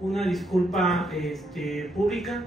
una disculpa este, pública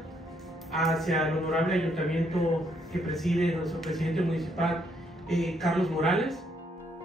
hacia el honorable ayuntamiento que preside nuestro presidente municipal, eh, Carlos Morales.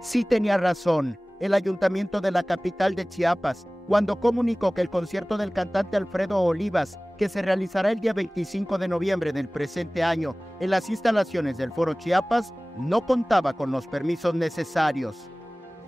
Sí tenía razón el ayuntamiento de la capital de Chiapas cuando comunicó que el concierto del cantante Alfredo Olivas, que se realizará el día 25 de noviembre del presente año en las instalaciones del Foro Chiapas, no contaba con los permisos necesarios.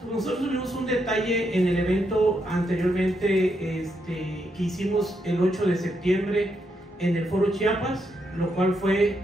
Nosotros tuvimos un detalle en el evento anteriormente este, que hicimos el 8 de septiembre en el Foro Chiapas, lo cual fue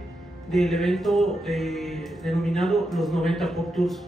del evento eh, denominado los 90 Pop Tours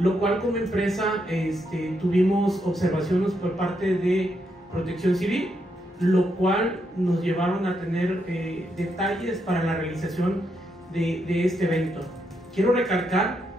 lo cual como empresa este, tuvimos observaciones por parte de Protección Civil, lo cual nos llevaron a tener eh, detalles para la realización de, este evento. Quiero recalcar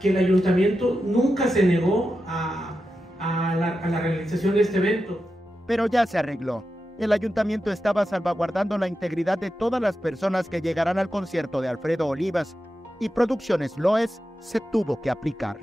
que el ayuntamiento nunca se negó a, la, a la realización de este evento. Pero ya se arregló. El ayuntamiento estaba salvaguardando la integridad de todas las personas que llegarán al concierto de Alfredo Olivas y Producciones Loes se tuvo que aplicar.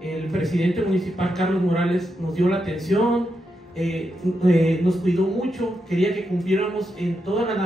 El presidente municipal Carlos Morales nos dio la atención, eh, eh, nos cuidó mucho, quería que cumpliéramos en todas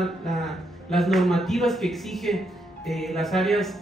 las normativas que exigen eh, las áreas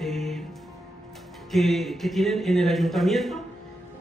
que, que, tienen en el ayuntamiento,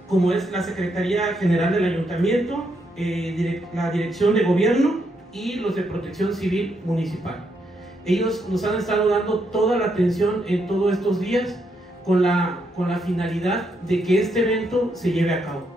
como es la Secretaría General del Ayuntamiento, la Dirección de Gobierno y los de Protección Civil Municipal. Ellos nos han estado dando toda la atención en todos estos días con la, con la finalidad de que este evento se lleve a cabo.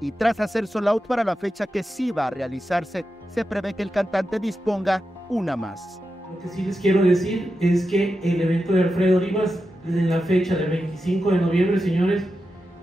Y tras hacer solo out para la fecha que sí va a realizarse, se prevé que el cantante disponga una más. Lo que sí les quiero decir es que el evento de Alfredo Rivas, en la fecha del 25 de noviembre, señores,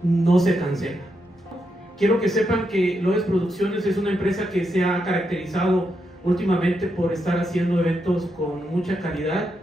no se cancela. Quiero que sepan que Loes Producciones es una empresa que se ha caracterizado últimamente por estar haciendo eventos con mucha calidad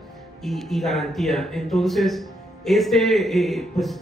y, garantía. Entonces, este, eh, pues,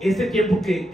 este tiempo que,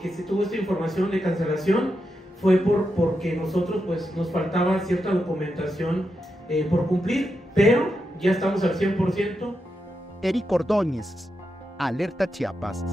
que, se tuvo esta información de cancelación fue por, porque nosotros pues, nos faltaba cierta documentación eh, por cumplir, pero ya estamos al 100%. Eric Ordóñez, Alerta Chiapas.